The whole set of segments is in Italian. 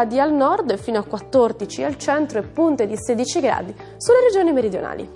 gradi al nord fino a 14 al centro e punte di 16 gradi sulle regioni meridionali.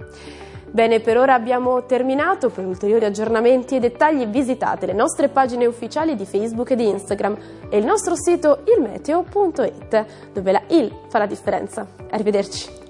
Bene, per ora abbiamo terminato. Per ulteriori aggiornamenti e dettagli visitate le nostre pagine ufficiali di Facebook e di Instagram e il nostro sito ilmeteo.it, dove la il fa la differenza. Arrivederci.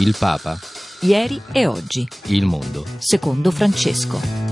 Il Papa. Ieri e oggi. Il mondo. Secondo Francesco.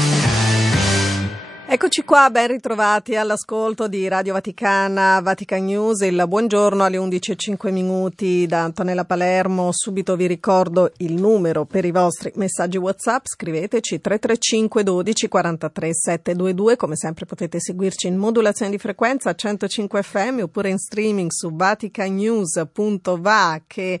Eccoci qua, ben ritrovati all'ascolto di Radio Vaticana, Vatican News, il buongiorno alle 11.05 minuti da Antonella Palermo. Subito vi ricordo il numero per i vostri messaggi WhatsApp, scriveteci 335 12 43 722, come sempre potete seguirci in modulazione di frequenza a 105 FM oppure in streaming su vaticanews.va che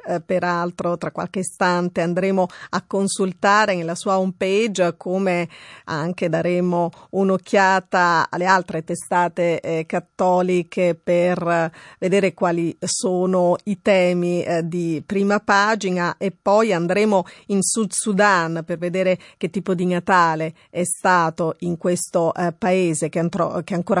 eh, peraltro tra qualche istante andremo a consultare nella sua homepage come anche daremo un un'occhiata alle altre testate eh, cattoliche per vedere quali sono i temi eh, di prima pagina e poi andremo in Sud Sudan per vedere che tipo di Natale è stato in questo eh, paese che, antro- che, ancora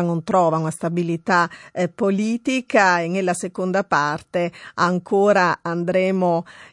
non trova una stabilità eh, politica. E nella seconda parte ancora andremo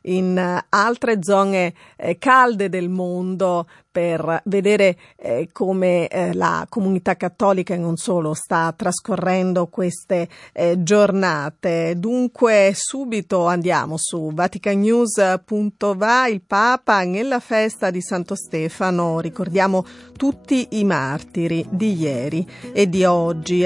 in eh, altre zone eh, calde del mondo per vedere eh, come eh, la comunità cattolica e non solo sta trascorrendo queste eh, giornate. Dunque subito andiamo su vaticanews.va il Papa nella festa di Santo Stefano ricordiamo tutti i martiri di ieri e di oggi.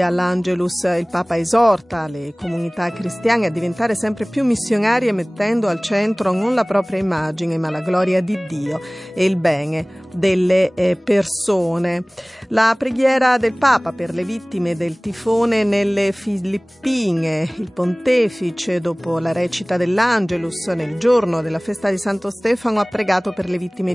All'Angelus il Papa esorta le comunità cristiane a diventare sempre più missionarie mettendo al centro non la propria immagine ma la gloria di Dio e il bene delle eh, persone. La preghiera del Papa per le vittime del tifone nelle Filippine. Il pontefice, dopo la recita dell'Angelus nel giorno della festa di Santo Stefano, ha pregato per le vittime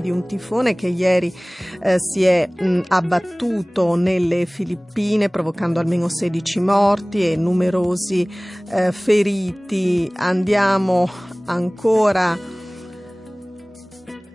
di un tifone che ieri eh, si è mh, abbattuto nelle Filippine, provocando almeno 16 morti e numerosi eh, feriti. Andiamo ancora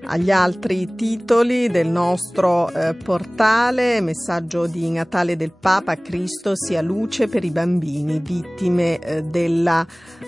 agli altri titoli del nostro eh, portale, messaggio di Natale del Papa, Cristo sia luce per i bambini vittime eh, della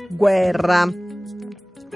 guerra.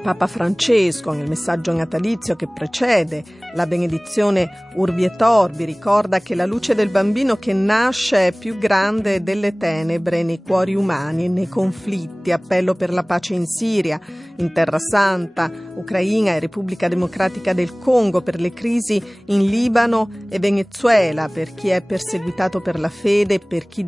Papa Francesco, nel messaggio natalizio che precede la benedizione Urbi et Orbi, ricorda che la luce del bambino che nasce è più grande delle tenebre nei cuori umani e nei conflitti. Appello per la pace in Siria, in Terra Santa, Ucraina e Repubblica Democratica del Congo, per le crisi in Libano e Venezuela, per chi è perseguitato per la fede e per chi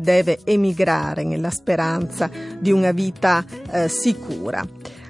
deve emigrare nella speranza di una vita eh, sicura.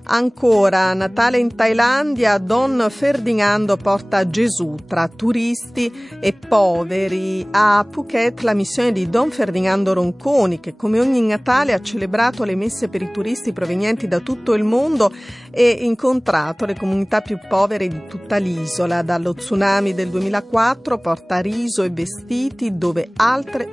Ancora, Natale in Thailandia, Don Ferdinando porta Gesù tra turisti e poveri. A Phuket la missione di Don Ferdinando Ronconi, che come ogni Natale ha celebrato le messe per i turisti provenienti da tutto il mondo e incontrato le comunità più povere di tutta l'isola. Dallo tsunami del 2004 porta riso e vestiti dove altre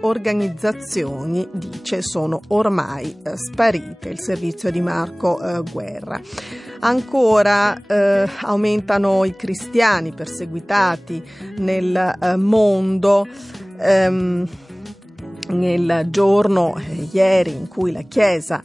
organizzazioni, dice, sono ormai eh, sparite. Il servizio di Marco eh, Guerra. Ancora eh, aumentano i cristiani perseguitati nel eh, mondo. Ehm, nel giorno eh, ieri in cui la Chiesa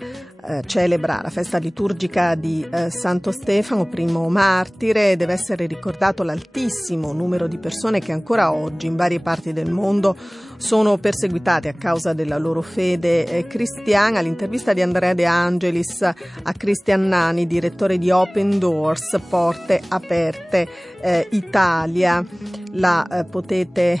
eh, celebra la festa liturgica di eh, Santo Stefano, primo martire, deve essere ricordato l'altissimo numero di persone che ancora oggi in varie parti del mondo sono perseguitate a causa della loro fede eh, cristiana. L'intervista di Andrea De Angelis a Cristian Nani, direttore di Open Doors, Porte Aperte eh, Italia, la eh, potete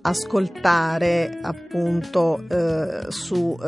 ascoltare appunto eh, su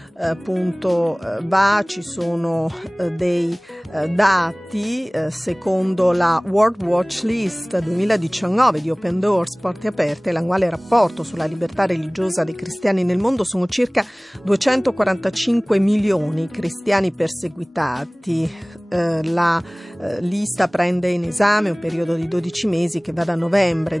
eh, vaticannews.va ci sono eh, dei eh, dati, eh, secondo la World Watch List 2019 di Open Doors Porte Aperte, l'annuale rapporto sulla libertà religiosa dei cristiani nel mondo, sono circa 245 milioni cristiani perseguitati. Eh, la eh, lista prende in esame un periodo di 12 mesi che va da novembre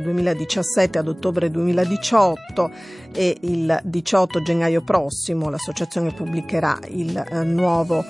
2017 ad ottobre 2018 e il 18 gennaio prossimo l'associazione pubblicherà il eh, nuovo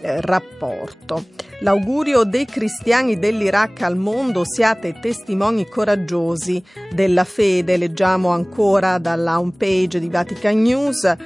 eh, rapporto. L'augurio dei cristiani dell'Iraq al mondo siate testimoni coraggiosi della fede, leggiamo ancora dalla homepage di Vatican News.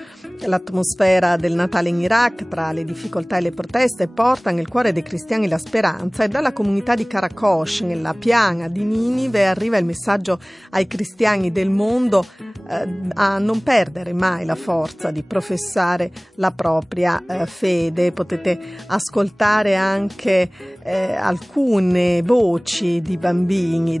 L'atmosfera del Natale in Iraq, tra le difficoltà e le proteste, porta nel cuore dei cristiani la speranza e dalla comunità di Karakosh, nella piana di Ninive, arriva il messaggio ai cristiani del mondo eh, a non perdere mai la forza di professare la propria eh, fede. Potete ascoltare anche eh, alcune voci di bambini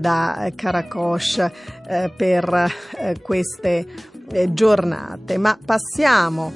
da Karakosh eh, per eh, queste eh, giornate. Ma passiamo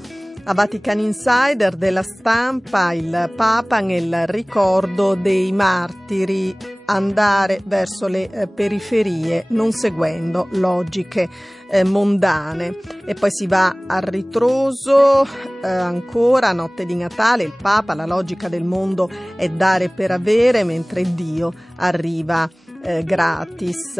a Vatican Insider della stampa, il Papa nel ricordo dei martiri andare verso le eh, periferie non seguendo logiche eh, mondane. E poi si va a ritroso eh, ancora notte di Natale. Il Papa la logica del mondo è dare per avere mentre Dio arriva eh, gratis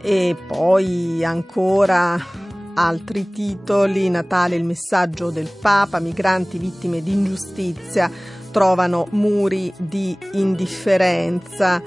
e poi ancora altri titoli, Natale il messaggio del Papa, migranti vittime di ingiustizia trovano muri di indifferenza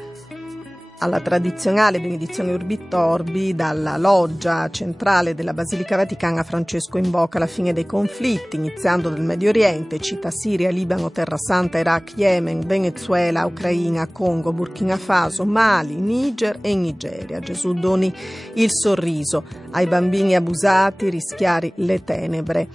alla tradizionale benedizione Urbitorbi dalla loggia centrale della Basilica Vaticana Francesco invoca la fine dei conflitti, iniziando dal Medio Oriente, cita Siria, Libano, Terra Santa, Iraq, Yemen, Venezuela, Ucraina, Congo, Burkina Faso, Mali, Niger e Nigeria. Gesù doni il sorriso ai bambini abusati, rischiari le tenebre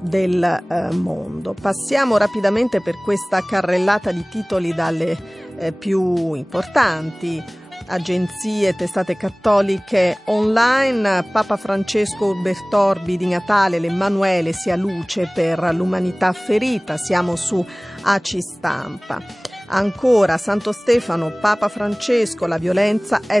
del eh, mondo. Passiamo rapidamente per questa carrellata di titoli dalle eh, più importanti agenzie, testate cattoliche online, Papa Francesco Urbertorbi di Natale, l'Emmanuele sia luce per l'umanità ferita, siamo su ACI Stampa. Ancora Santo Stefano, Papa Francesco, la violenza è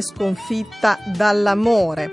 sconfitta dall'amore.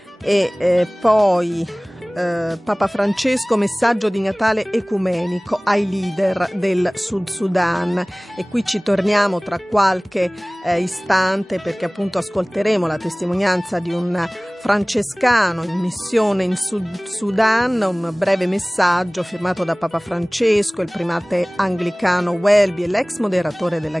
E eh, poi eh, Papa Francesco messaggio di Natale ecumenico ai leader del Sud Sudan e qui ci torniamo tra qualche eh, istante perché appunto ascolteremo la testimonianza di un francescano in missione in Sud Sudan, un breve messaggio firmato da Papa Francesco, il primate anglicano Welby e l'ex moderatore della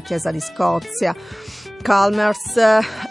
Chiesa di Scozia. Calmers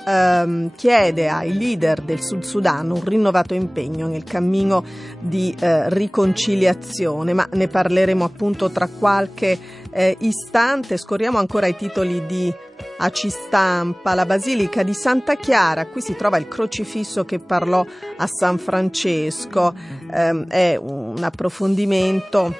ehm, chiede ai leader del Sud Sudan un rinnovato impegno nel cammino di eh, riconciliazione, ma ne parleremo appunto tra qualche eh, istante. Scorriamo ancora i titoli di AC Stampa, la Basilica di Santa Chiara, qui si trova il crocifisso che parlò a San Francesco, ehm, è un approfondimento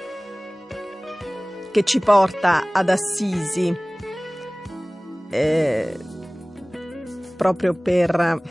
che ci porta ad Assisi eh, proprio per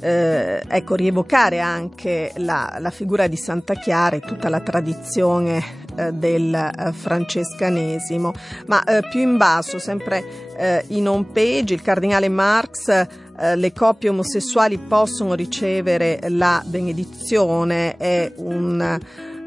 eh, ecco, rievocare anche la, la, figura di Santa Chiara e tutta la tradizione eh, del eh, francescanesimo. Ma eh, più in basso, sempre in home page, il cardinale Marx le coppie omosessuali possono ricevere la benedizione, è un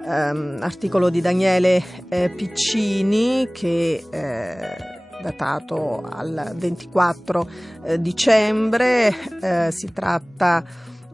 um, articolo di Daniele Piccini che datato al 24 eh, dicembre, eh, si tratta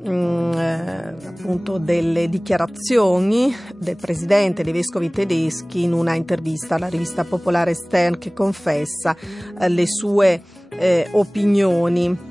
mm, eh, appunto delle dichiarazioni del presidente dei vescovi tedeschi in una intervista alla rivista popolare Stern che confessa eh, le sue eh, opinioni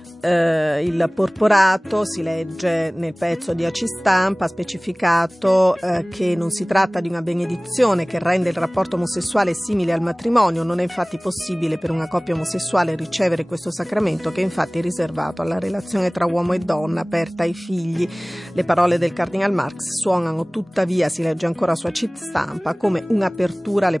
eh, il porporato, si legge nel pezzo di Aci Stampa, ha specificato eh, che non si tratta di una benedizione che rende il rapporto omosessuale simile al matrimonio, non è infatti possibile per una coppia omosessuale ricevere questo sacramento che è infatti riservato alla relazione tra uomo e donna aperta ai figli. Le parole del Cardinal Marx suonano tuttavia, si legge ancora su Aci Stampa, come un'apertura alle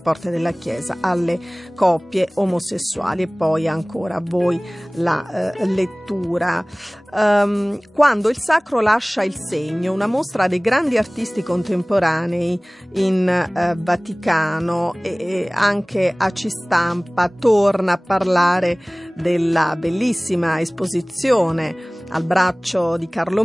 porte della Chiesa alle coppie omosessuali e poi ancora a voi la eh, lettura lettura. Um, quando il sacro lascia il segno, una mostra dei grandi artisti contemporanei in uh, Vaticano e, e anche a Cistampa torna a parlare della bellissima esposizione al braccio di Carlo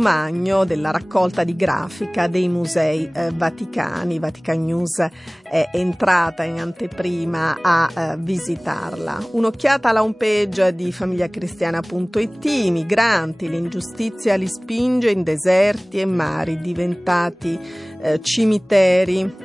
Magno della raccolta di grafica dei musei eh, vaticani. Vatican News è entrata in anteprima a eh, visitarla. Un'occhiata alla homepage di famigliacristiana.it, i migranti, l'ingiustizia li spinge in deserti e mari diventati eh, cimiteri.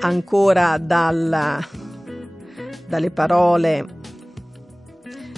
Ancora dalla, dalle parole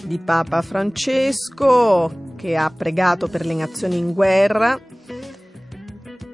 di Papa Francesco che ha pregato per le nazioni in guerra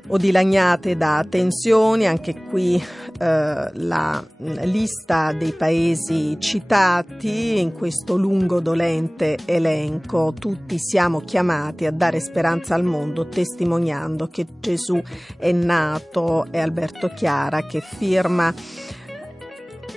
o dilaniate da tensioni, anche qui eh, la lista dei paesi citati in questo lungo dolente elenco, tutti siamo chiamati a dare speranza al mondo testimoniando che Gesù è nato, è Alberto Chiara che firma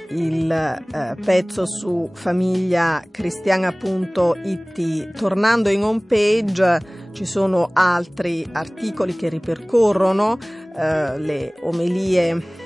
il eh, pezzo su famigliacristiana.it. Tornando in home page ci sono altri articoli che ripercorrono eh, le omelie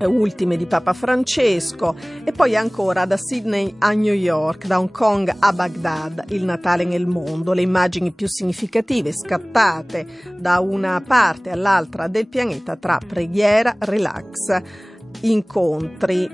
eh, ultime di Papa Francesco e poi ancora da Sydney a New York, da Hong Kong a Baghdad, il Natale nel mondo, le immagini più significative scattate da una parte all'altra del pianeta tra preghiera, relax, incontri,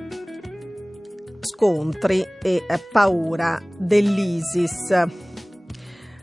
scontri e eh, paura dell'ISIS.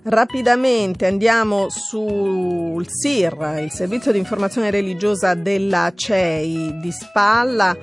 Rapidamente andiamo sul SIR, il servizio di informazione religiosa della CEI di Spalla.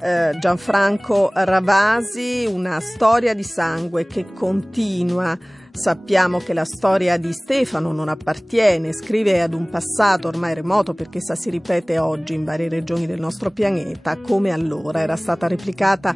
Eh, Gianfranco Ravasi, una storia di sangue che continua Sappiamo che la storia di Stefano non appartiene, scrive ad un passato ormai remoto perché essa si ripete oggi in varie regioni del nostro pianeta, come allora era stata replicata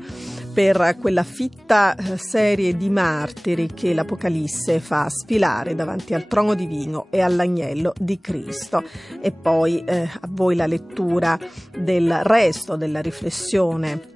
per quella fitta eh, serie di martiri che l'Apocalisse fa sfilare davanti al trono divino e all'agnello di Cristo. E poi eh, a voi la lettura del resto della riflessione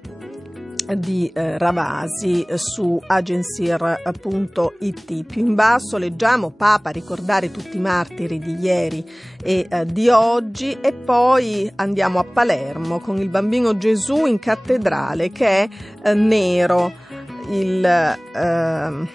di eh, Ravasi su agensir.it. Più in basso leggiamo Papa ricordare tutti i martiri di ieri e eh, di oggi e poi andiamo a Palermo con il bambino Gesù in cattedrale che è eh, nero. Il, ehm,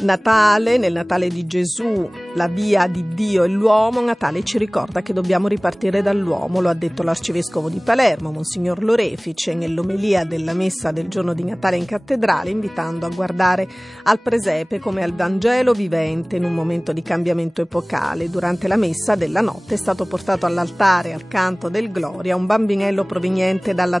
Natale, nel Natale di Gesù, la via di Dio e l'uomo, Natale ci ricorda che dobbiamo ripartire dall'uomo, lo ha detto l'arcivescovo di Palermo, Monsignor Lorefice, nell'omelia della messa del giorno di Natale in cattedrale, invitando a guardare al presepe come al Vangelo vivente in un momento di cambiamento epocale. Durante la messa della notte è stato portato all'altare al canto del Gloria un bambinello proveniente dalla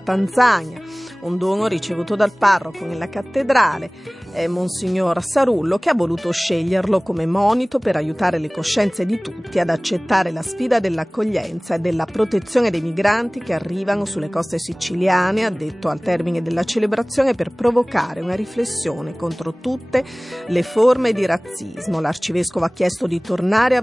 Tanzania, un dono ricevuto dal parroco nella cattedrale, eh, Monsignor Sarullo, che ha voluto sceglierlo come monito per aiutare le coscienze di tutti ad accettare la sfida dell'accoglienza e della protezione dei migranti che arrivano sulle coste siciliane, ha detto al termine della celebrazione, per provocare una riflessione contro tutte le forme di razzismo. L'arcivescovo ha chiesto di tornare a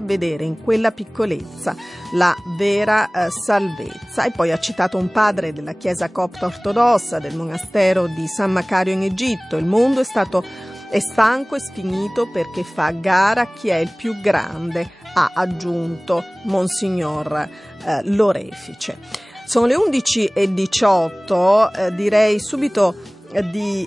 vedere in quella piccolezza la vera eh, salvezza e poi ha citato un padre della Chiesa copta ortodossa del monastero di San Macario in Egitto. Il mondo è stato è stanco e sfinito perché fa gara chi è il più grande, ha aggiunto Monsignor eh, Lorefice. Sono le 11.18, eh, direi subito eh, di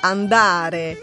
andare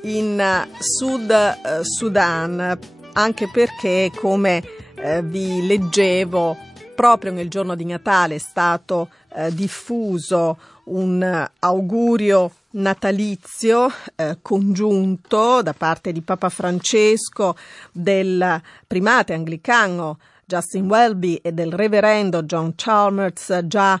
in Sud eh, Sudan, anche perché come eh, vi leggevo proprio nel giorno di Natale è stato eh, diffuso un augurio natalizio eh, congiunto da parte di Papa Francesco del primate anglicano Justin Welby e del reverendo John Chalmers, già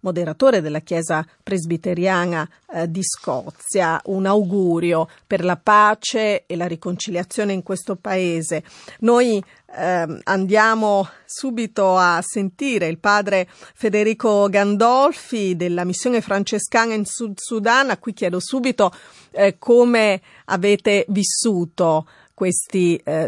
moderatore della Chiesa presbiteriana eh, di Scozia, un augurio per la pace e la riconciliazione in questo paese. Noi eh, andiamo subito a sentire il padre Federico Gandolfi della missione francescana in Sud Sudan, a cui chiedo subito eh, come avete vissuto questi eh,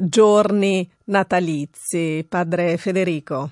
giorni natalizi, padre Federico?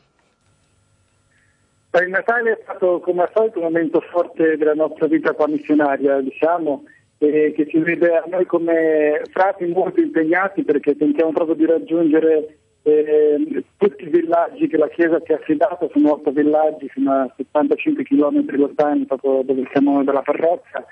Il Natale è stato come al solito un momento forte della nostra vita qua missionaria, diciamo, e che ci vede a noi come frati molto impegnati perché tentiamo proprio di raggiungere eh, tutti i villaggi che la Chiesa ci ha affidato, sono otto villaggi fino a 75 km lontani proprio dove siamo dalla parrocchia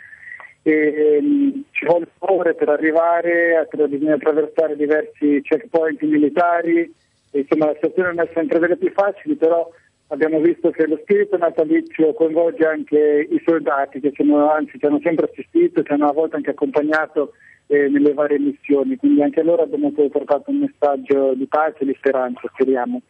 e um, ci vuole ore per arrivare, bisogna attraversare diversi checkpoint militari, insomma la situazione non è sempre delle più facili, però abbiamo visto che lo spirito natalizio coinvolge anche i soldati che sono, anzi ci hanno sempre assistito, ci hanno a volte anche accompagnato eh, nelle varie missioni, quindi anche loro abbiamo portato un messaggio di pace e di speranza, speriamo.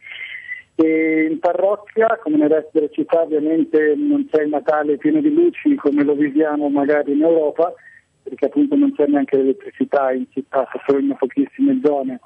E in parrocchia, come nel resto della città, ovviamente non c'è il Natale pieno di luci come lo viviamo magari in Europa, perché appunto non c'è neanche l'elettricità in città, solo in pochissime zone.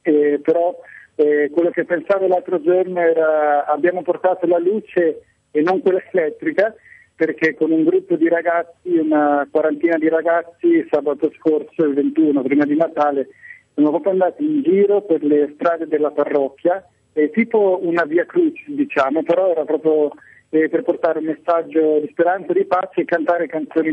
E, però eh, quello che pensavo l'altro giorno era abbiamo portato la luce e non quella elettrica perché con un gruppo di ragazzi, una quarantina di ragazzi, sabato scorso, il 21, prima di Natale, siamo proprio andati in giro per le strade della parrocchia, eh, tipo una via crucis diciamo, però era proprio eh, per portare un messaggio di speranza, di pace e cantare canzoni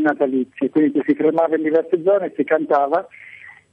natalizie, quindi si fermava in diverse zone e si cantava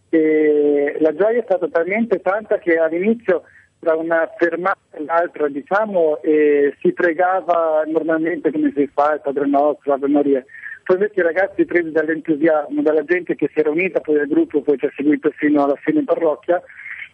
e la gioia è stata talmente tanta che all'inizio tra una fermata e l'altra diciamo e si pregava normalmente come si fa il Padre Nostro, Ave Maria. Poi invece i ragazzi presi dall'entusiasmo, dalla gente che si era unita, poi al gruppo poi ci ha seguito fino alla fine in parrocchia,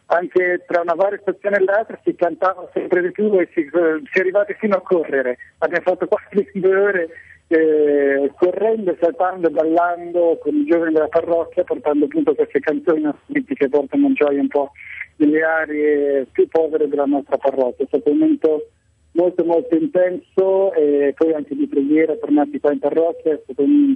anche tra una varia stazione e l'altra si cantava sempre di più e si, si è arrivati fino a correre. Abbiamo fatto quasi due ore eh, correndo, saltando, ballando con i giovani della parrocchia, portando appunto queste canzoni che portano gioia un po' nelle aree più povere della nostra parrocchia. È stato un momento molto molto intenso e poi anche di preghiera tornati qua in parrocchia. È stato un...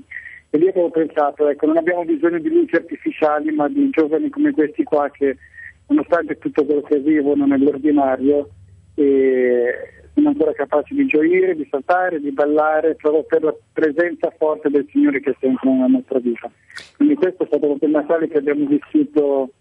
E lì avevo pensato, ecco, non abbiamo bisogno di luci artificiali, ma di giovani come questi qua che, nonostante tutto quello che vivono nell'ordinario, sono ancora capaci di gioire, di saltare, di ballare, proprio per la presenza forte del Signore che è sempre nella nostra vita. Quindi questo è stato il Natale che abbiamo vissuto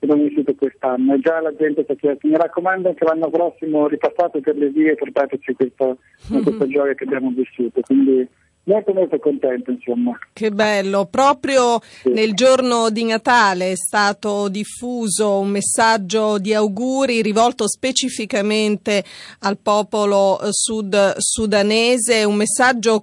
che abbiamo vissuto quest'anno e già la gente ci ha chiesto mi raccomando anche l'anno prossimo ripassate per le vie e portateci questa, mm-hmm. questa gioia che abbiamo vissuto quindi molto molto contento insomma. Che bello, proprio sì. nel giorno di Natale è stato diffuso un messaggio di auguri rivolto specificamente al popolo eh, sud sudanese, un messaggio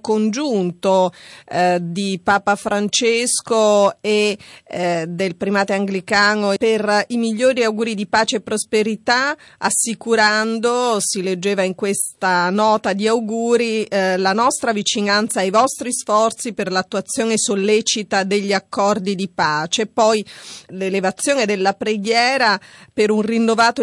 congiunto eh, di Papa Francesco e eh, del primate anglicano per i migliori auguri di pace e prosperità, assicurando, si leggeva in questa nota di auguri, eh, la nostra vicinanza ai vostri sforzi per l'attuazione sollecita degli accordi di pace, poi l'elevazione della preghiera per un rinnovato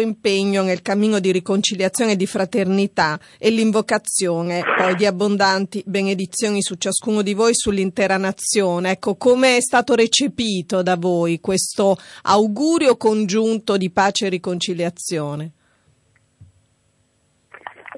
impegno nel cammino di riconciliazione e di fraternità e l'invocazione poi di abbondanti benedizioni su ciascuno di voi, sull'intera nazione. Ecco, come è stato recepito da voi questo augurio congiunto di pace e riconciliazione?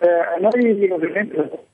Eh, noi ovviamente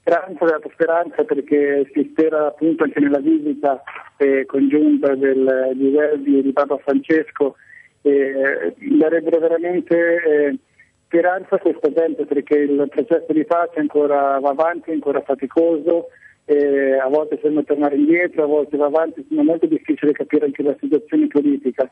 speranza, dato speranza perché si spera appunto anche nella visita eh, congiunta del, di Verdi e di Papa Francesco eh, darebbero veramente eh, speranza a questa gente perché il processo di pace ancora va avanti, è ancora faticoso, a volte sembra tornare indietro, a volte va avanti, è molto difficile capire anche la situazione politica.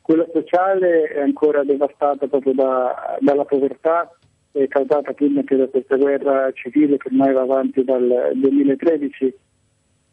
Quella sociale è ancora devastata proprio da, dalla povertà, è causata appunto anche da questa guerra civile che ormai va avanti dal 2013.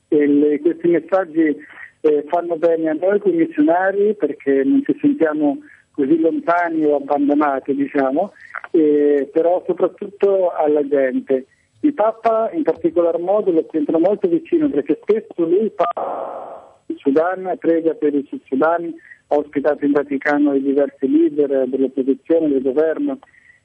E le, questi messaggi eh, fanno bene a noi come missionari perché non ci sentiamo così lontani o abbandonati, diciamo, eh, però soprattutto alla gente. Il Papa in particolar modo lo sento molto vicino perché spesso lui parla in Sudan, prega per il Sud Sudan, ha ospitato in Vaticano i diversi leader dell'opposizione, del governo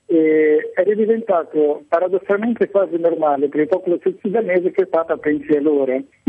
eh, è diventato paradossalmente quasi normale per il popolo sud-sudanese che il Papa pensi a loro.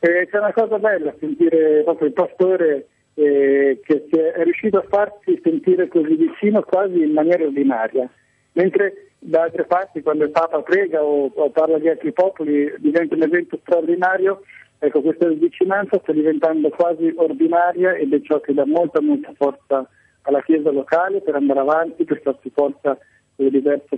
eh, c'è una cosa bella sentire proprio il pastore eh, che è riuscito a farsi sentire così vicino quasi in maniera ordinaria, mentre da altre parti quando il Papa prega o, o parla di altri popoli diventa un evento straordinario, ecco questa vicinanza sta diventando quasi ordinaria ed è ciò che dà molta molta forza alla Chiesa locale per andare avanti, per farsi forza con le diverse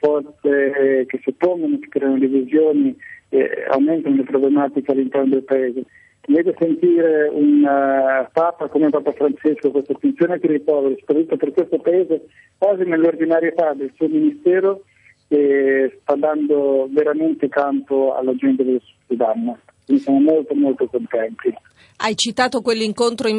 forze eh, che si oppongono, che creano divisioni e aumentano le problematiche all'interno del Paese. invece sentire un uh, Papa come Papa Francesco, questa attenzione per i poveri, soprattutto per questo Paese, quasi nell'ordinarietà del suo ministero, sta dando veramente campo alla gente del Sudan. Quindi siamo molto molto contenti. Hai citato quell'incontro in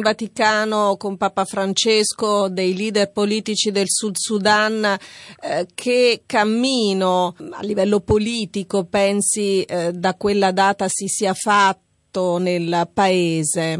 Vaticano con Papa Francesco dei leader politici del Sud Sudan. Eh, che cammino a livello politico pensi eh, da quella data si sia fatto nel paese?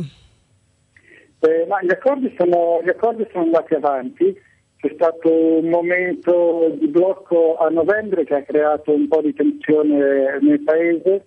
Eh, gli, accordi sono, gli accordi sono andati avanti. C'è stato un momento di blocco a novembre che ha creato un po' di tensione nel paese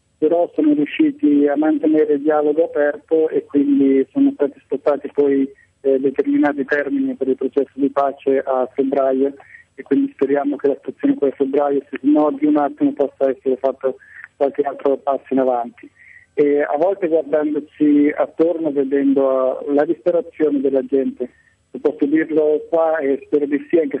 però sono riusciti a mantenere il dialogo aperto e quindi sono stati spostati poi eh, determinati termini per il processo di pace a febbraio e quindi speriamo che la situazione poi a febbraio se no di un attimo possa essere fatto qualche altro passo in avanti. E a volte guardandoci attorno, vedendo la disperazione della gente, se posso dirlo qua e spero di sì, anche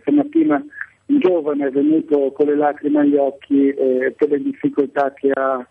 stamattina un giovane è venuto con le lacrime agli occhi eh, per le difficoltà che ha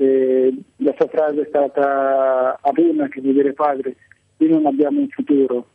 eh, la sua frase è stata Abuna che vuol dire padre, qui non abbiamo un futuro.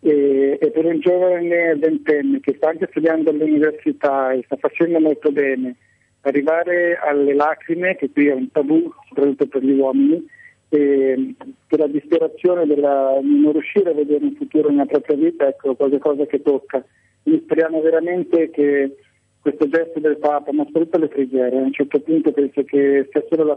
E, e, per un giovane ventenne che sta anche studiando all'università e sta facendo molto bene, arrivare alle lacrime, che qui è un tabù, soprattutto per gli uomini, e per la disperazione della, di non riuscire a vedere un futuro nella propria vita, ecco, qualcosa che tocca. Quindi speriamo veramente che questo gesto del Papa, ma soprattutto le preghiere. A un certo punto penso che sia solo la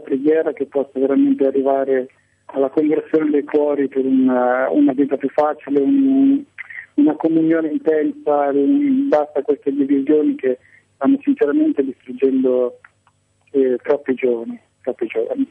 preghiera che possa veramente arrivare alla conversione dei cuori per una, una vita più facile, un, una comunione intensa, basta queste divisioni che stanno sinceramente distruggendo eh, troppi giovani. Troppi giovani.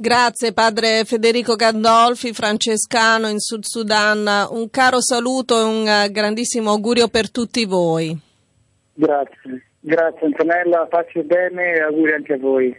Grazie padre Federico Gandolfi, francescano in Sud Sudan. Un caro saluto e un grandissimo augurio per tutti voi. Grazie, grazie Antonella, pace bene e auguri anche a voi.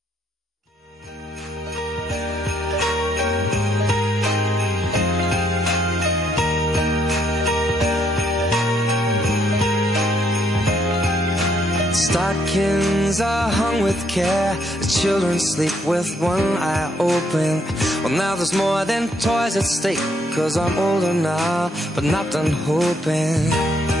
Stockings are hung with care. The children sleep with one eye open. Well, now there's more than toys at stake. Cause I'm older now, but not done hoping.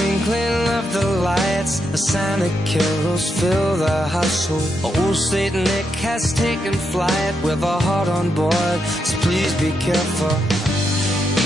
Twinkling of the lights, the Santa carols fill the hustle. Old Saint Nick has taken flight with a heart on board, so please be careful.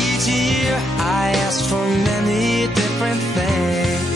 Each year I ask for many different things,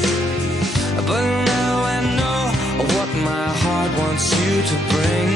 but now I know what my heart wants you to bring.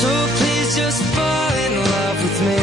So please just fall in love with me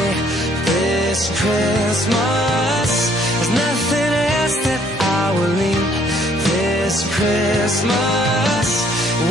this Christmas. Christmas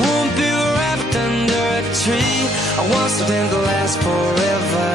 won't be wrapped under a tree. I want something to last forever.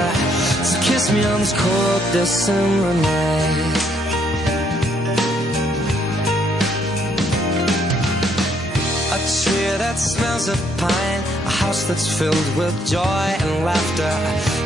So kiss me on this cold December night. A tree that smells of pine, a house that's filled with joy and laughter.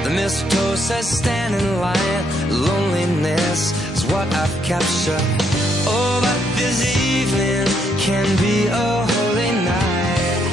The mistletoe says stand in line. Loneliness is what I've captured. Oh, but this evening can be a holy night.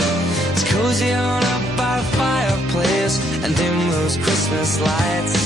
It's cozy on up by the fireplace and those Christmas lights.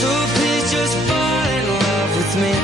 So please just fall in love with me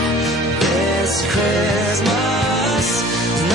this Christmas.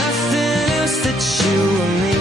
Nothing else you and me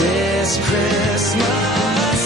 this Christmas.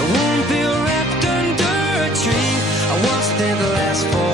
It won't be wrapped under a tree. I want something to last forever.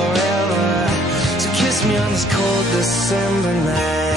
So kiss me on this cold December night.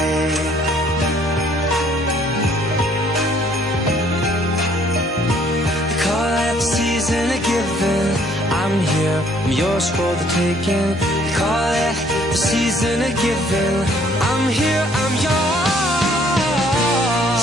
I'm here, I'm yours for the taking. Call it the season of giving. I'm here, I'm yours.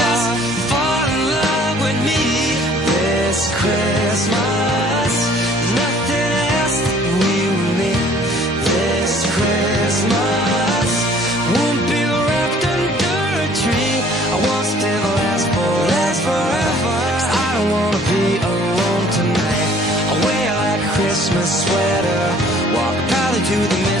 Just fall in love with me this Christmas.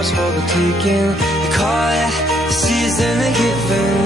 Yours for the taking. Call that season a given.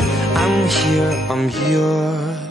I'm here, I'm yours.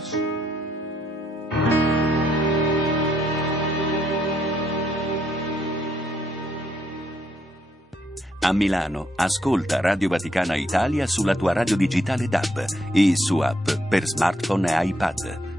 A Milano, ascolta Radio Vaticana Italia sulla tua radio digitale DAB e su app per smartphone e iPad.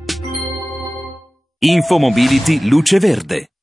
Infomobility Luce Verde.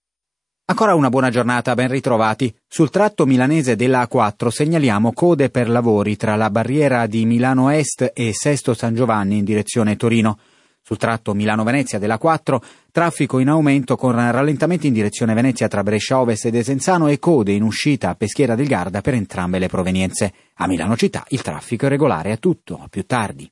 Ancora una buona giornata, ben ritrovati. Sul tratto milanese della A4 segnaliamo code per lavori tra la barriera di Milano Est e Sesto San Giovanni in direzione Torino. Sul tratto Milano-Venezia della 4, traffico in aumento con rallentamenti in direzione Venezia tra Brescia Ovest e Desenzano e code in uscita a Peschiera del Garda per entrambe le provenienze. A Milano città il traffico è regolare a tutto, a più tardi.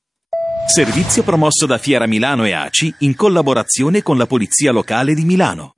Servizio promosso da Fiera Milano e ACI in collaborazione con la Polizia Locale di Milano.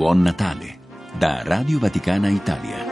Buon Natale da Radio Vaticana Italia.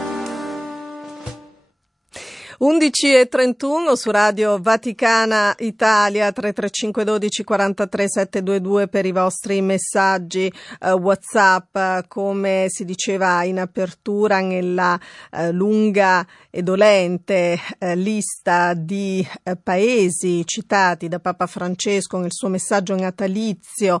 E 31 su Radio Vaticana Italia 335 12 43 722 per i vostri messaggi eh, WhatsApp come si diceva in apertura nella eh, lunga e dolente eh, lista di eh, paesi citati da Papa Francesco nel suo messaggio natalizio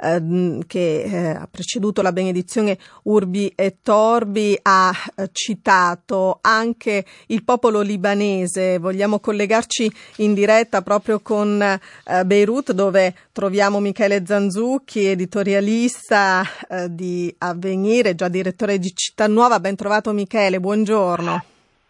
ehm, che eh, ha preceduto la benedizione Urbi e Torbi ha eh, citato anche il popolo libanese. Vogliamo collegarci in diretta proprio con eh, Beirut dove troviamo Michele Zanzucchi, editorialista eh, di Avvenire, già direttore di Città Nuova. Ben trovato Michele, buongiorno.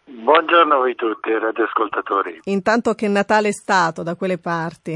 Buongiorno a voi tutti, radioascoltatori. Intanto che Natale è stato da quelle parti?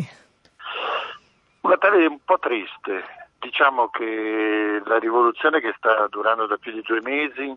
Un Natale un po' triste. Diciamo che la rivoluzione che sta durando da più di due mesi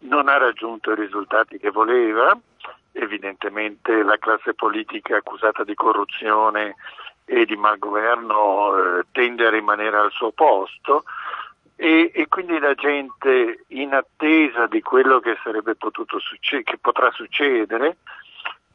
non ha raggiunto i risultati che voleva. Evidentemente la classe politica accusata di corruzione e di malgoverno eh, tende a rimanere al suo posto e, e, quindi la gente in attesa di quello che potuto che potrà succedere,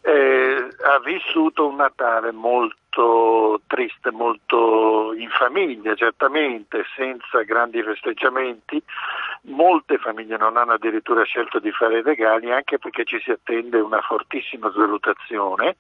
eh, ha vissuto un Natale molto triste, molto in famiglia, certamente, senza grandi festeggiamenti. Molte famiglie non hanno addirittura scelto di fare regali, anche perché ci si attende una fortissima svalutazione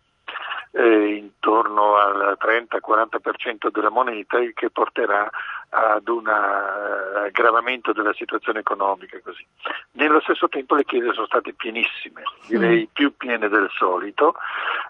eh, intorno al 30-40% della moneta, il che porterà ad un eh, aggravamento della situazione economica. Così. Nello stesso tempo le chiese sono state pienissime, direi mm. più piene del solito,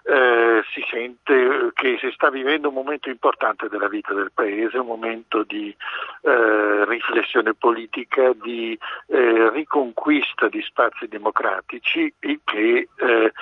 eh, si sente che si sta vivendo un momento importante della vita del Paese, un momento di eh, riflessione politica, di eh, riconquista di spazi democratici, il che eh,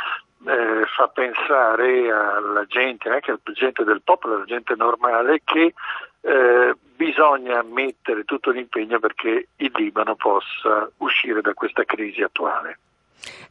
eh, fa pensare alla gente, anche alla gente del popolo, alla gente normale, che eh, bisogna mettere tutto l'impegno perché il Libano possa uscire da questa crisi attuale.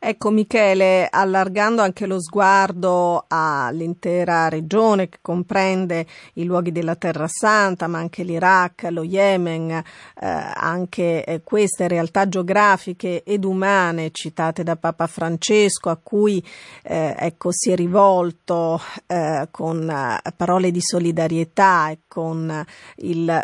Ecco Michele, allargando anche lo sguardo all'intera regione che comprende i luoghi della Terra Santa, ma anche l'Iraq, lo Yemen, eh, anche eh, queste realtà geografiche ed umane citate da Papa Francesco, a cui eh, ecco, si è rivolto eh, con eh, parole di solidarietà e con il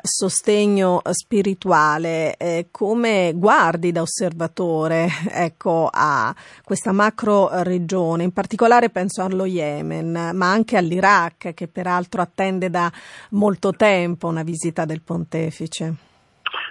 sostegno spirituale, eh, come guardi da osservatore ecco, a questa macro regione, in particolare penso allo Yemen, ma anche all'Iraq, che peraltro attende da molto tempo una visita del pontefice.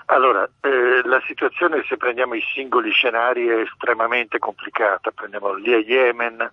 Allora, eh, la situazione se prendiamo i singoli scenari è estremamente complicata, prendiamo il Yemen,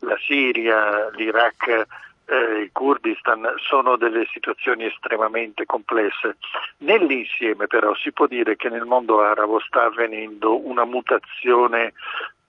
la Siria, l'Iraq eh, il Kurdistan sono delle situazioni estremamente complesse. Nell'insieme però si può dire che nel mondo arabo sta avvenendo una mutazione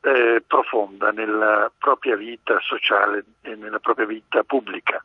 eh, profonda nella propria vita sociale e nella propria vita pubblica.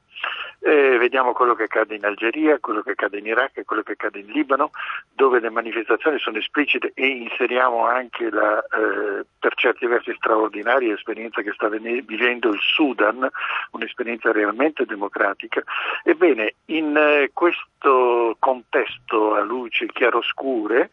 Eh, vediamo quello che accade in Algeria, quello che accade in Iraq e quello che accade in Libano, dove le manifestazioni sono esplicite e inseriamo anche la, eh, per certi versi straordinaria esperienza che sta vivendo il Sudan, un'esperienza realmente democratica. Ebbene, in eh, questo contesto a luci chiaroscure,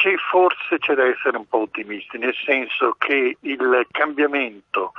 c'è, forse c'è da essere un po' ottimisti, nel senso che il cambiamento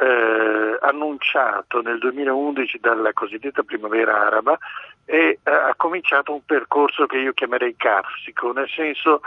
eh, annunciato nel 2011 dalla cosiddetta primavera araba è, eh, ha cominciato un percorso che io chiamerei carsico, nel senso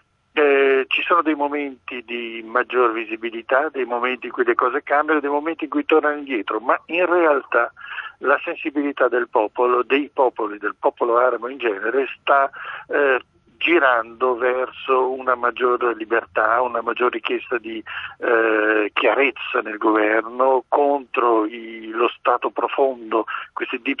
eh, ci sono dei momenti di maggior visibilità, dei momenti in cui le cose cambiano, dei momenti in cui tornano indietro, ma in realtà la sensibilità del popolo, dei popoli, del popolo arabo in genere, sta eh, girando verso una maggiore libertà, una maggiore richiesta di eh, chiarezza nel governo contro i, lo Stato profondo, questi deep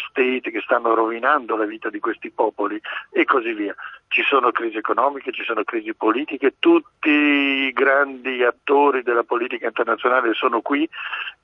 state che stanno rovinando la vita di questi popoli e così via. Ci sono crisi economiche, ci sono crisi politiche, tutti i grandi attori della politica internazionale sono qui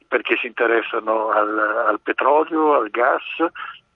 perché si interessano al, al petrolio, al gas,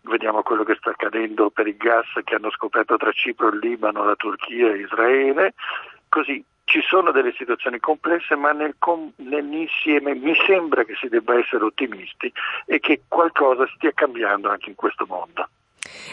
vediamo quello che sta accadendo per il gas che hanno scoperto tra Cipro, il Libano, la Turchia e Israele, così ci sono delle situazioni complesse, ma nel, nell'insieme mi sembra che si debba essere ottimisti e che qualcosa stia cambiando anche in questo mondo.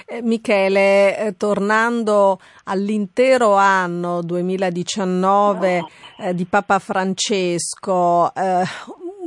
Eh, Michele, eh, tornando all'intero anno 2019 eh, di Papa Francesco, eh,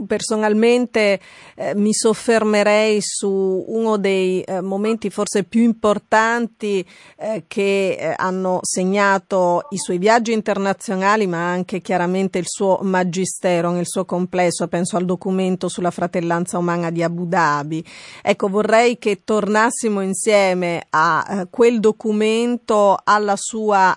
personalmente eh, mi soffermerei su uno dei eh, momenti forse più importanti eh, che eh, hanno segnato i suoi viaggi internazionali, ma anche chiaramente il suo magistero nel suo complesso. Penso al documento sulla fratellanza umana di Abu Dhabi. Ecco, vorrei che tornassimo insieme a eh, quel documento, alla sua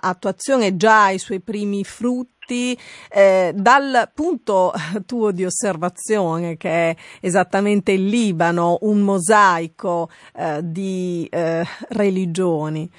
attuazione, già ai suoi primi frutti parti eh, dal punto tuo di osservazione che è esattamente il Libano, un mosaico eh, di eh, religioni?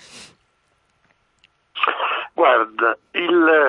Guarda, il,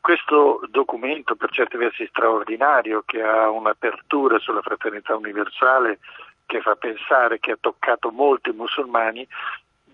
questo documento per certi versi straordinario che ha un'apertura sulla fraternità universale che fa pensare che ha toccato molti musulmani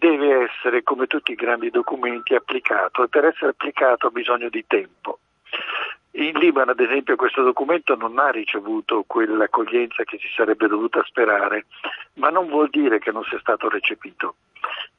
deve essere, come tutti i grandi documenti, applicato e per essere applicato ha bisogno di tempo. In Libano, ad esempio, questo documento non ha ricevuto quell'accoglienza che si sarebbe dovuta sperare, ma non vuol dire che non sia stato recepito.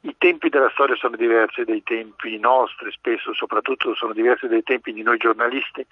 I tempi della storia sono diversi dai tempi nostri, spesso soprattutto sono diversi dai tempi di noi giornalisti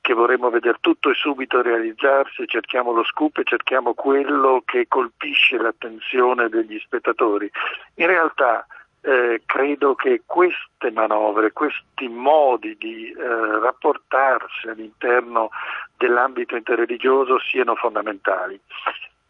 che vorremmo vedere tutto e subito realizzarsi, cerchiamo lo scoop e cerchiamo quello che colpisce l'attenzione degli spettatori. In realtà eh, credo che queste manovre, questi modi di eh, rapportarsi all'interno dell'ambito interreligioso siano fondamentali.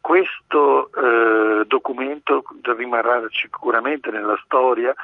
Questo eh, documento rimarrà sicuramente nella storia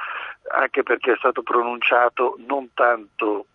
anche perché è stato pronunciato non tanto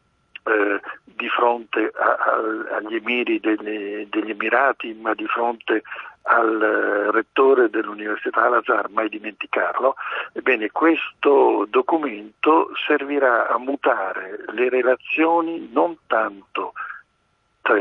eh, di fronte a, a, agli emiri degli, degli, Emirati, ma di fronte al eh, rettore dell'Università Al-Azhar, mai dimenticarlo. Ebbene, questo documento servirà a mutare le relazioni non tanto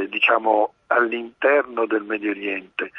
diciamo, all'interno del Medio Oriente,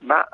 ma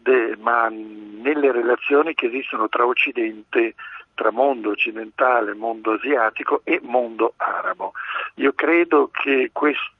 de, ma nelle relazioni che esistono tra Occidente, tra mondo occidentale, mondo asiatico e mondo arabo. Io credo che questo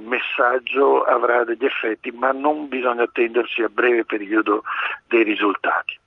messaggio avrà degli effetti, ma non bisogna attendersi a breve periodo dei risultati.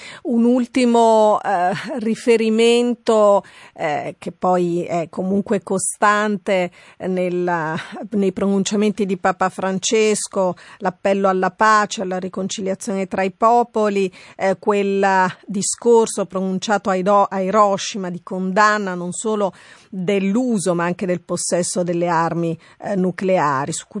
Un ultimo eh, riferimento eh, che poi è comunque costante nella, nei pronunciamenti di Papa Francesco, l'appello alla pace, alla riconciliazione tra i popoli, eh, quel discorso pronunciato a, Hiroshima di condanna non solo dell'uso ma anche del possesso delle armi eh, nucleari, su cui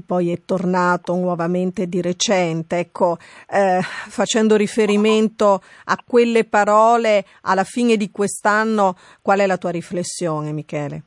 poi è tornato nuovamente di recente. Ecco, eh, facendo riferimento a quelle parole alla fine di quest'anno, qual è la tua riflessione, Michele?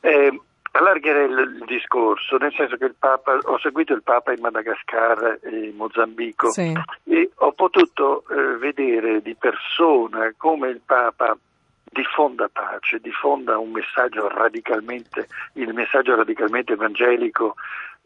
Eh, allargherei il, discorso, nel senso che il Papa, ho seguito il Papa in Madagascar e in Mozambico sì. e ho potuto eh, vedere di persona come il Papa diffonda pace, diffonda un messaggio radicalmente, il messaggio radicalmente evangelico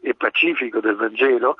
e pacifico del Vangelo,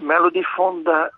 ma lo diffonda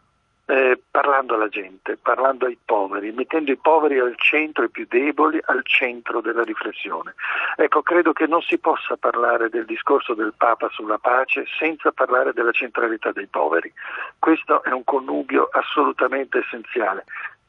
eh, parlando alla gente, parlando ai poveri, mettendo i poveri al centro, i più deboli al centro della riflessione. Ecco, credo che non si possa parlare del discorso del Papa sulla pace senza parlare della centralità dei poveri. Questo è un connubio assolutamente essenziale.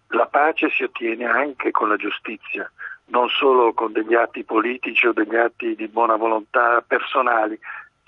La pace si ottiene anche con la giustizia, non solo con degli atti politici o degli atti di buona volontà personali,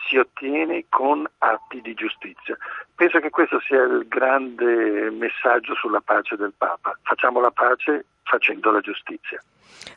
si ottiene con atti di giustizia. Penso che questo sia il grande messaggio sulla pace del Papa. Facciamo la pace facendo la giustizia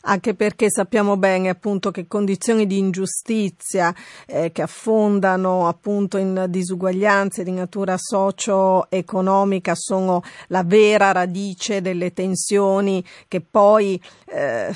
anche perché sappiamo bene appunto che condizioni di ingiustizia eh, che affondano appunto in disuguaglianze di natura socio-economica sono la vera radice delle tensioni che poi eh,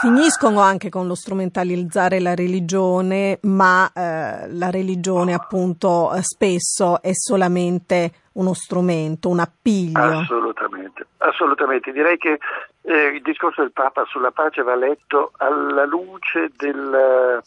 finiscono anche con lo strumentalizzare la religione, ma eh, la religione appunto spesso è solamente uno strumento, un appiglio. Assolutamente, assolutamente. Direi che eh, il discorso del Papa sulla pace va letto alla luce del,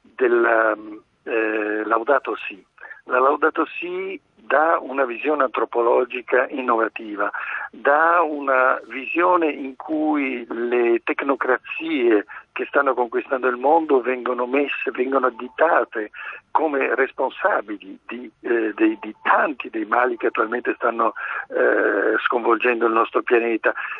del eh, Laudato Si. La Laudato Si dà una visione antropologica innovativa, dà una visione in cui le tecnocrazie che stanno conquistando il mondo vengono messe, vengono additate come responsabili di, eh, dei, di tanti dei mali che attualmente stanno eh, sconvolgendo il nostro pianeta.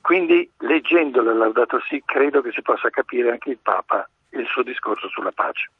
Quindi leggendo la Laudato Si credo che si possa capire anche il Papa il suo discorso sulla pace.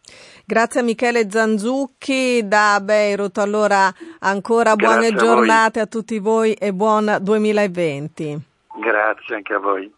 Grazie a Michele Zanzucchi da Beirut. Allora ancora buone Grazie giornate a, a tutti voi e buon 2020. Grazie anche a voi.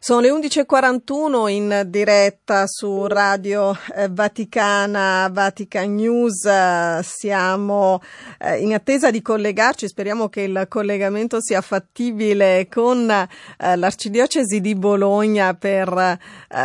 Sono le 11.41 in diretta su Radio eh, Vaticana, Vatican News. siamo eh, in attesa di collegarci, speriamo che il collegamento sia fattibile con eh, l'Arcidiocesi di Bologna per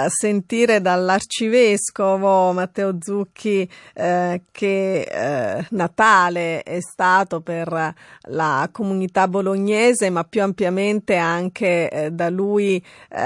sentire dall'Arcivescovo Matteo Zucchi che Natale è stato per la comunità bolognese, ma più ampiamente anche da lui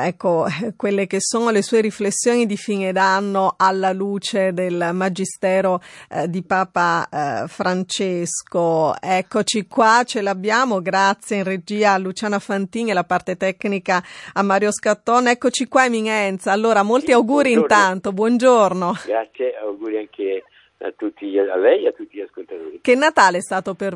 ecco, quelle che sono le sue riflessioni di fine d'anno alla luce del magistero eh, di Papa eh, Francesco. Eccoci qua, ce l'abbiamo, grazie in regia a Luciana Fantini e la parte tecnica a Mario Scattone. Eccoci qua, Eminenza. Allora, molti auguri buongiorno. intanto, buongiorno. Grazie, auguri anche a, tutti, a lei e a tutti gli ascoltatori. Che Natale è stato per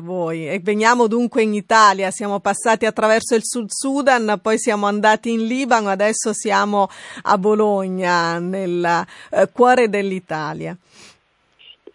voi? E veniamo dunque in Italia, siamo passati attraverso il Sud Sudan, poi siamo andati in Libano, adesso siamo a Bologna, nel eh, cuore dell'Italia.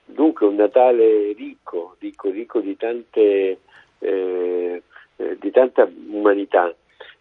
Dunque un Natale ricco, ricco, ricco di, tante, eh, eh, di tanta umanità.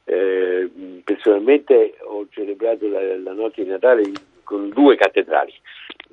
Eh, personalmente ho celebrato la, la notte di Natale con due cattedrali,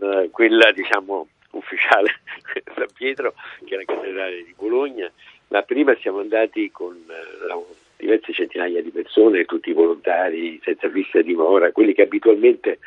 eh, quella diciamo ufficiale San Pietro, che è la cattedrale di Bologna. La prima siamo andati con eh, diverse centinaia di persone, tutti volontari, senza fissa dimora, quelli che abitualmente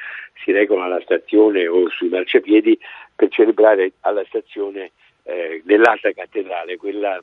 si recano alla stazione o sui marciapiedi per celebrare alla stazione eh, dell'altra cattedrale, quella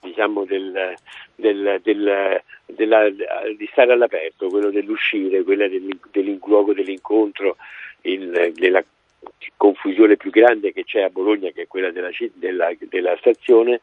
diciamo del, del, del, della, di stare all'aperto, quello dell'uscire, quella del, del luogo dell'incontro, il, della confusione più grande che c'è a Bologna, che è quella della, della, della stazione,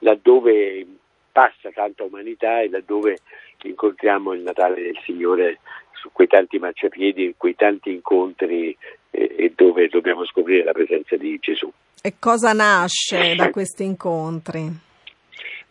laddove passa tanta umanità e laddove incontriamo il Natale del Signore su quei tanti marciapiedi, quei tanti incontri eh, e dove dobbiamo scoprire la presenza di Gesù. E cosa nasce da questi incontri?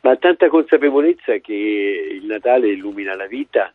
Ma tanta consapevolezza che il Natale illumina la vita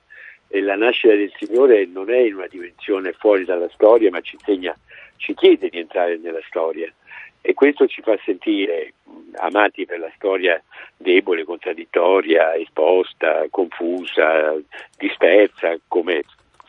e la nascita del Signore non è in una dimensione fuori dalla storia, ma ci insegna ci chiede di entrare nella storia. E questo ci fa sentire amati per la storia debole, contraddittoria, esposta, confusa, dispersa, come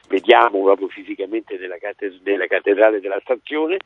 vediamo proprio fisicamente nella, cattedra, nella cattedrale della stazione,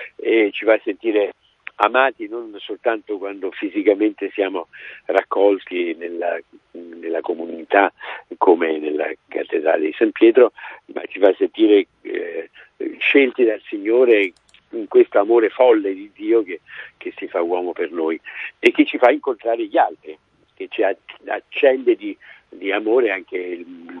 e ci fa sentire amati non soltanto quando fisicamente siamo raccolti nella, nella comunità come nella cattedrale di San Pietro, ma ci fa sentire eh, scelti dal Signore in questo amore folle di Dio che, che, si fa uomo per noi e che ci fa incontrare gli altri, che ci accende di, di amore anche il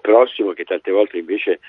prossimo che tante volte invece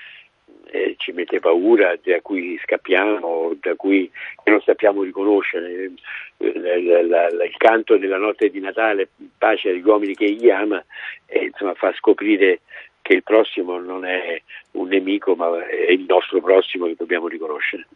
eh, ci mette paura, da cui scappiamo, da cui non sappiamo riconoscere. Eh, la, la, la, il canto della notte di Natale, pace agli uomini che egli ama, eh, insomma, fa scoprire che il prossimo non è un nemico, ma è il nostro prossimo che dobbiamo riconoscere.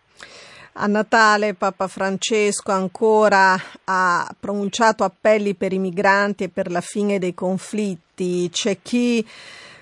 A Natale Papa Francesco ancora ha pronunciato appelli per i migranti e per la fine dei conflitti. C'è chi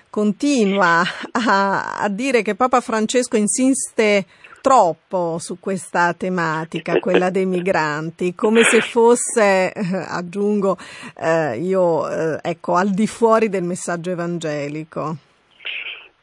continua a, a dire che Papa Francesco insiste troppo su questa tematica, quella dei migranti, come se fosse, eh, aggiungo eh, io, eh, ecco, al di fuori del messaggio evangelico.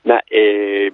Ma eh,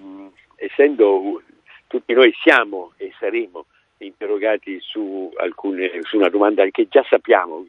essendo tutti noi siamo e saremo interrogati su, alcune, su una domanda che già sappiamo,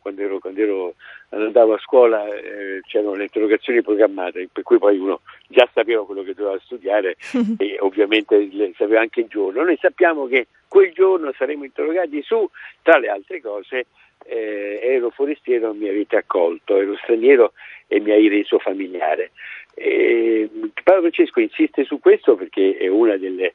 quando, ero, quando ero, andavo a scuola eh, c'erano le interrogazioni programmate, per cui poi uno già sapeva quello che doveva studiare e ovviamente sapeva anche il giorno. Noi sappiamo che quel giorno saremo interrogati su, tra le altre cose, eh, ero forestiero e mi avete accolto, ero straniero e mi hai reso familiare. E Paolo Francesco insiste su questo perché è una delle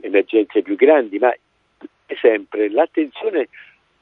emergenze più grandi, ma sempre l'attenzione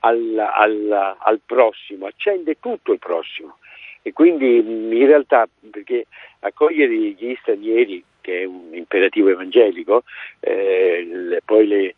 al, al, al prossimo, accende tutto il prossimo. E quindi in realtà perché accogliere gli stranieri che è un imperativo evangelico eh, poi le,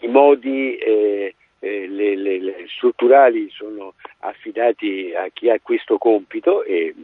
i modi eh, eh, le, le, le strutturali sono affidati a chi ha questo compito e,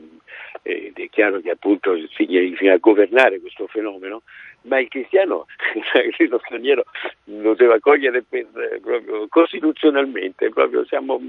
ed è chiaro che appunto significa governare questo fenomeno ma il cristiano, lo straniero, lo deve accogliere per, proprio costituzionalmente, proprio siamo,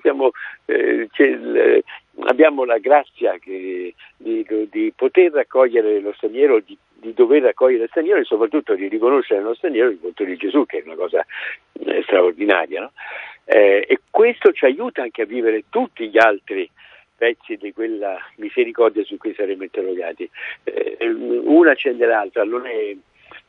siamo, eh, abbiamo la grazia che, di, di, poter accogliere lo straniero, di, di, dover accogliere lo straniero e soprattutto di riconoscere lo straniero il volto di Gesù, che è una cosa eh, straordinaria. No? Eh, e questo ci aiuta anche a vivere tutti gli altri pezzi di quella misericordia su cui saremmo interrogati. Eh, una accende l'altra, non è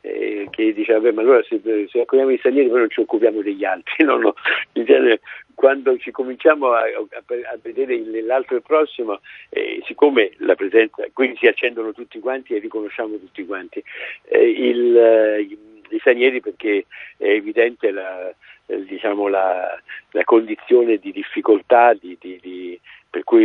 eh, che diceva, ma allora se, se accogliamo gli stranieri poi non ci occupiamo degli altri, no, no. Genere, quando ci cominciamo a, a, a vedere l'altro e il prossimo, eh, siccome la presenza, quindi si accendono tutti quanti e riconosciamo tutti quanti, eh, il, eh, gli stranieri perché è evidente la, eh, diciamo la, la condizione di difficoltà, di, di, di per cui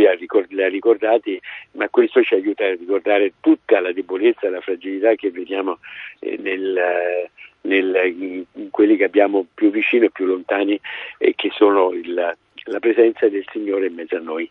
li ha ricordati, ma questo ci aiuta a ricordare tutta la debolezza e la fragilità che vediamo eh, nel, nel, in quelli che abbiamo più vicino e più lontani e che sono il, la presenza del Signore in mezzo a noi.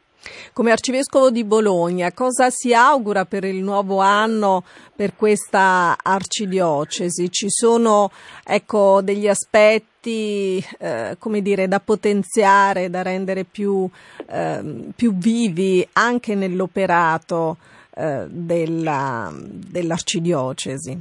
Come arcivescovo di Bologna, cosa si augura per il nuovo anno per questa arcidiocesi? Ci sono ecco, degli aspetti eh, come dire, da potenziare, da rendere più, eh, più vivi anche nell'operato eh, della, dell'arcidiocesi?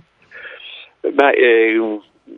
Ma, eh,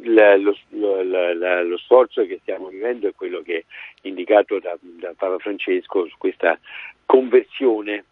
la, lo, la, lo, sforzo che stiamo vivendo è quello che è indicato da, da Papa Francesco su questa conversione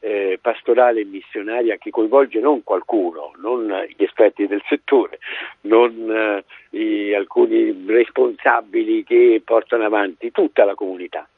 eh, pastorale e missionaria che coinvolge non qualcuno, non gli esperti del settore, non eh, i, alcuni responsabili che portano avanti tutta la comunità.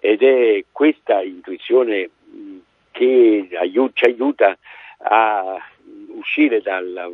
Ed è questa intuizione che aiut- ci aiuta a uscire dalla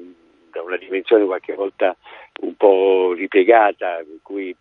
da una dimensione qualche volta un po' ripiegata, per cui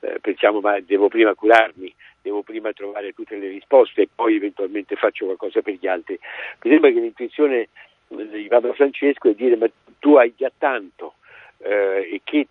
eh, pensiamo ma devo prima curarmi, devo prima trovare tutte le risposte e poi eventualmente faccio qualcosa per gli altri. Mi sembra che l'intuizione di Papa Francesco è dire ma tu hai già tanto eh, e che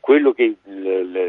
quello che,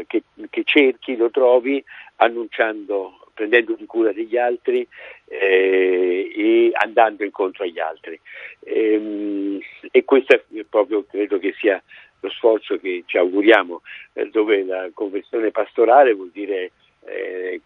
che, che cerchi lo trovi annunciando prendendoti cura degli altri eh, e andando incontro agli altri. E, ehm, e questo è proprio credo che sia lo sforzo che ci auguriamo, eh, dove la conversione pastorale vuol dire eh,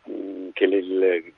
che le,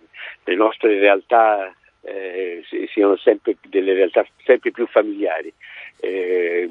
le, nostre realtà eh, siano sempre delle realtà sempre più familiari. Eh,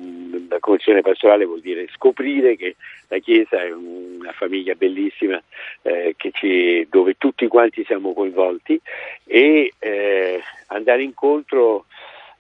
la convenzione pastorale vuol dire scoprire che la Chiesa è una famiglia bellissima eh, ci, dove tutti quanti siamo coinvolti e eh, andare incontro,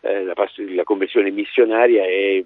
eh, la, la convenzione missionaria è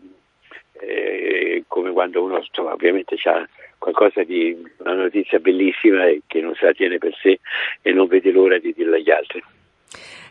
eh, come quando uno insomma, ovviamente ha qualcosa di una notizia bellissima e che non se la tiene per sé e non vede l'ora di dirla agli altri.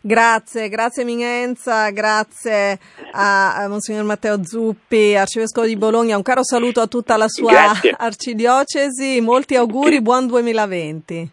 Grazie, grazie Minenza, grazie a, Monsignor Matteo Zuppi, Arcivescovo di Bologna. Un caro saluto a tutta la sua grazie. arcidiocesi. Molti auguri, buon 2020.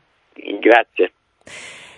Grazie.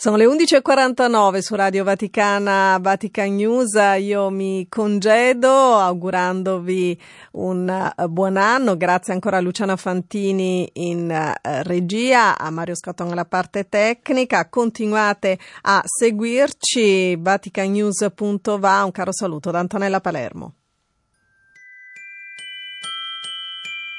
Sono le 11.49 su Radio Vaticana, Vatican News. Io mi congedo augurandovi un eh, buon anno. Grazie ancora a Luciana Fantini in eh, regia, a Mario Scotton alla parte tecnica. Continuate a seguirci. Vaticanews.va. Un caro saluto da Antonella Palermo.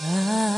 Ah.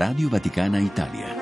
Radio Vaticana Italia.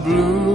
blue.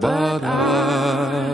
but I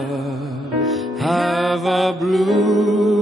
have a blue.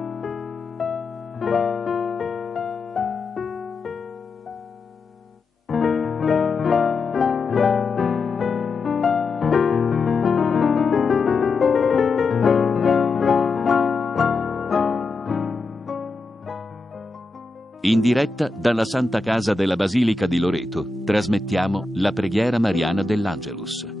In diretta dalla Santa Casa della Basilica di Loreto trasmettiamo la preghiera mariana dell'Angelus.